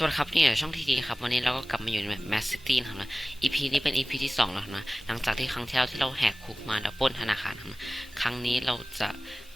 สวัสดีครับนี่ช่องทีดีครับวันนี้เราก็กลับมาอยู่ในแบบแมสซิตี้นะครับนะ EP นี้เป็น EP ที่2แล้วนะหลังจากที่ครั้งที่แล้วที่เราแหกคุกมาแล้วป้นธนาคารนะครับครั้งนี้เราจะ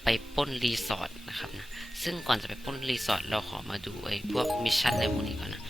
ไปป้นรีสอร์ทนะครับนะซึ่งก่อนจะไปป้นรีสอร์ทเราขอมาดูไอ้พวกมิชชั่นอะไรพวกนี้ก่อนนะ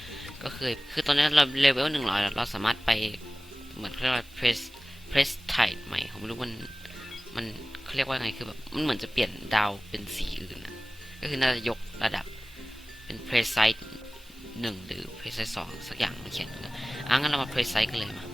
ก็คือคือตอนนี้เราเลเวลหนึ่งร้อยเราสามารถไปเหมือนเรียกว่าเพรสเพรสไทใหม่ผมไม่รู้มันมันเขาเรียกว่าไงคือแบบมันเหมือนจะเปลี่ยนดาวเป็นสีอื่นนะก็คือน่าจะยกระดับเป็นเพรสไซต์ หนึ่งหรือเพรสไซต์สองสักอย่างมันเขียนนะอะงั้นเรามาเพรสไซต์กันเลยมา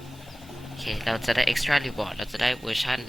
โอเคเราจะได้ extra reward เราจะได้เวอร์ชัน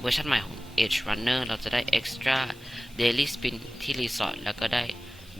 เวอร์ชันใหม่ของ Edge Runner เราจะได้ extra daily spin ที่รีสอร์ทแล้วก็ได้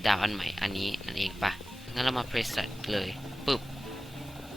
ดาวอันใหม่อันนี้นั่นเองปะงั้นเรามาเพรสเลยปึ๊บ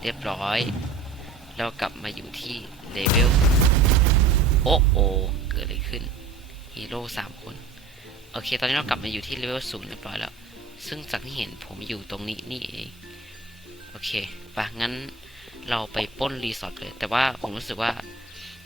เรียบร้อย เรากลับมาอยู่ที่เลเวลโอ้โอเกิดอะไรขึ้นฮีโร่สามคน โอเค ตอนนี้เรากลับมาอยู่ที่เลเวลศูนย์เรียบร้อยแล้ว ซึ่งจากที่เห็นผมอยู่ตรงนี้นี่เองโอเคปะงั้นเราไปป้นรีสอร์ทเลย แต่ว่าผมรู้สึกว่า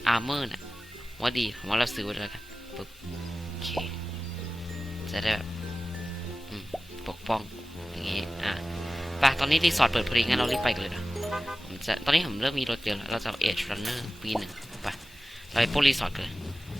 อาร์เมอร์น่ะว่าดีผมว่าเราซื้อไว้เลยแล้วกันปึ๊บโอเคจะได้แบบปกป้องอย่างงี้อะไปตอนนี้รีสอร์ทเปิดพอดีงั้นเรารีบไปกันเลยนะผมจะตอนนี้ผมเริ่มมีรถเยอะแล้วเราจะเอาเอ e รันเนอร์ปีหนึ่งไปเราไปโปรรีสอร์ทเลย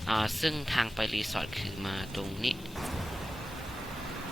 อ่าซึ่งทางไปรีสอร์ทคือมาตรงนี้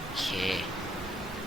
โอเค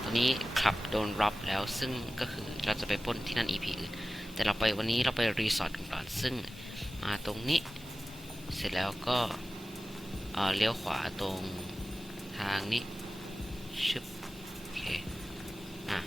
ตอนนี้ขับโดนรับแล้วซึ่งก็คือเราจะไปป้นที่นั่น EP อื่น แต่เราไปวันนี้เราไปรีสอร์ทกันก่อนซึ่งมาตรงนี้ เสร็จแล้วก็เอ่อเลี้ยวขวาตรงทางนี้ชึบโอเคอะ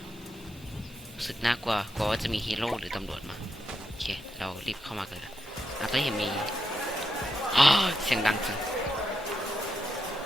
รู้สึกน่ากลัวกลัวว่าจะมีฮีโร่หรือตำรวจมาโอเคเรารีบเข้ามากันเลยอะได้เห็นมีเสียงดังจัง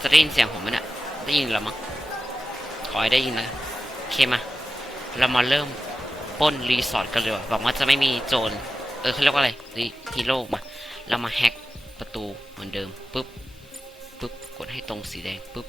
จะได้ยินเสียงผมไหมเนี่ยได้ยินแล้วมั้ง ขอให้ได้ยินนะโอเคมา เรามาเริ่มป้นรีสอร์ทกันเลยหวังว่าจะไม่มีโจร เออเขาเรียกว่าอะไรฮีโร่มา เรามาแฮกประตูเหมือนเดิมปุ๊บปุ๊บกดให้ตรงสีแดงปุ๊บ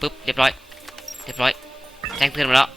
ปุ๊บเรียบร้อย เรียบร้อยแจ้งเตือนมาแล้ว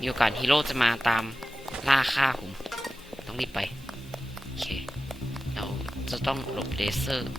มีโอกาสฮีโร่จะมาตามล่าฆ่าผม ต้องรีบไป โอเค เราจะต้องหลบเลเซอร์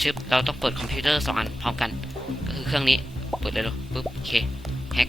ชึบเราต้องเปิดคอมพิวเตอร์สองอันพร้อมกัน ก็คือเครื่องนี้ เปิดเลยเร็วปุ๊บ โอเค แฮก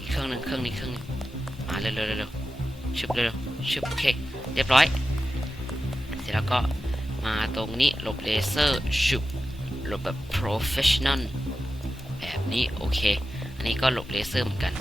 อีกเครื่องหนึ่งเครื่องนี้เครื่องหนึงมาเร็วเร็วเร็วชึบเร็วเร็วชึบโอเคเรียบร้อย เสร็จแล้วก็มาตรงนี้หลบเลเซอร์ชึบหลบแบบ professional แบบนี้โอเค อันนี้ก็หลบเลเซอร์เหมือนกัน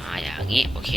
มาอย่างนี้โอเค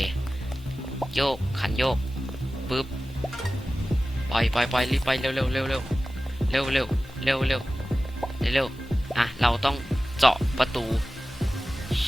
โยกขันโยกปึ๊บปล่อยปล่อยปล่อยรีบไปเร็วเร็วเร็วเร็วเร็วเร็วเร็วเร็วเร็วเร็วอะเราต้องเจาะประตู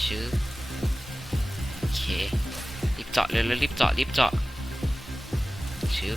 ชื้อโอเครีบเจาะเร็วเร็วรีบเจาะรีบเจาะชื้อ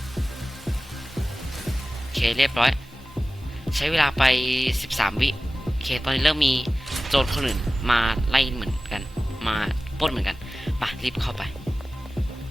โอเคเรียบร้อย ใช้เวลาไป 13 วิโอเคตอนนี้เริ่มมีโจรคนอื่นมาไล่เหมือนกัน มาป้นเหมือนกันปะรีบเข้าไป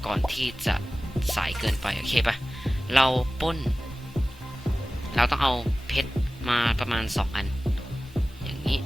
ก่อนที่จะสายเกินไปโอเคปะเราป้น เราต้องเอาเพชรมาประมาณ 2 อัน อย่างนี้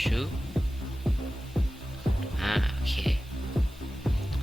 ชู อ่าโอเค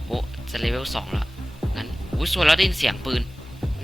โอ้จะเลเวล2แล้วงั้นอุ้ยสวยแล้วได้ยินเสียงปืน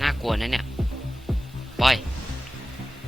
น่ากลัวนะเนี่ยปล่อย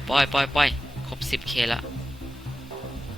ปล่อยปล่อยปล่อยครบ 10k แล้ว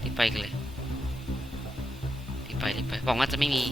รีบไปกันเลยรีบไปรีบไปหวังว่าจะไม่มี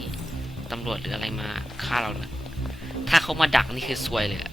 ตำรวจหรืออะไรมาฆ่าเราเลยถ้าเขามาดักนี่คือซวยเลยอะ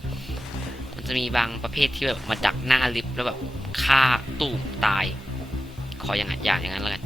มันจะมีบางประเภทที่แบบมาดักหน้าลิฟต์แล้วแบบฆ่าตูมตาย ขออย่างนั้นอย่างอย่างนั้นแล้วกัน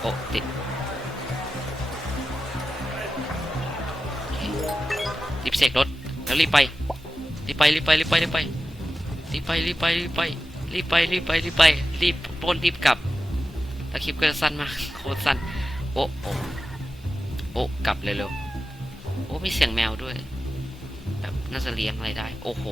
โอ้ติด รีบเสกรถแล้วรีบไปรีบไปรีบไปรีบไปรีบไปรีบไปรีบไปรีบไปรีบไปรีบไปรีบไปรีบปนรีบกลับแล้วคลิปก็จะสั้นมากโคตรสั้นโอ้โอ้โอ้กลับเลยเร็วโอ้มีเสียงแมวด้วยแบบน่าจะเลี้ยงอะไรได้ โอ้โห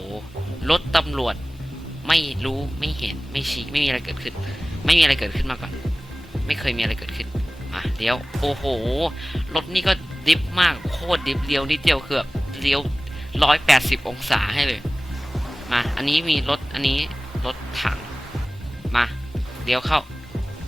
รถตำรวจไม่รู้ไม่เห็นไม่ชี้ไม่มีอะไรเกิดขึ้น ไม่มีอะไรเกิดขึ้นมาก่อน ไม่เคยมีอะไรเกิดขึ้นอะเลี้ยวโอ้โหรถนี่ก็ ดิฟมากโคตรดิฟเลี้ยวนิดเดียวคือแบบเลี้ยวร้อยแปดสิบองศาให้เลย มา อันนี้มีรถอันนี้รถถัง มาเลี้ยวเข้า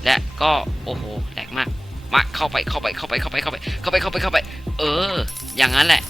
และก็โอ้โหแหลกมาก มาเข้าไปเข้าไปเข้าไปเข้าไปเข้าไปเข้าไปเข้าไปเข้าไป เออ อย่างนั้นแหละ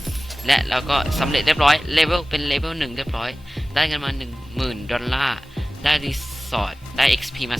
และแล้วก็สำเร็จเรียบร้อยเลเวลเป็นเลเวลหนึ่งเรียบร้อย ได้กันมา1 0,000ดอลลาร์ได้รีสอร์ทได้ XP มา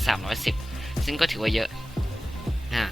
310 ซึ่งก็ถือว่าเยอะอ่า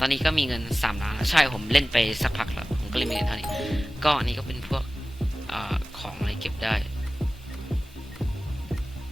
ตอนนี้ก็มีเงินสามล้านใช่ผมเล่นไปสักพักแล้ว ผมก็เลยมีเงินเท่านี้ ก็อันนี้ก็เป็นพวกอของอะไรเก็บได้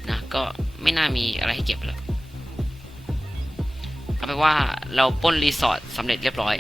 นะก็ไม่น่ามีอะไรให้เก็บแล้วเอาไปนว่าเราป้นรีสอร์ทสำเร็จเรียบร้อย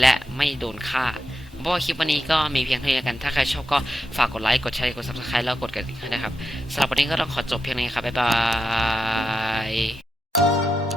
และไม่โดนฆ่าเพราะว่าคลิปวันนี้ก็มีเพียงเท่านี้กัน ถ้าใครชอบก็ฝากกดไลค์ กดแชร์ กด subscribe แล้วกดกระดิ่งให้นะครับสำหรับวันนี้ก็ต้องขอจบเพียงนี้ครับ บ๊ายบาย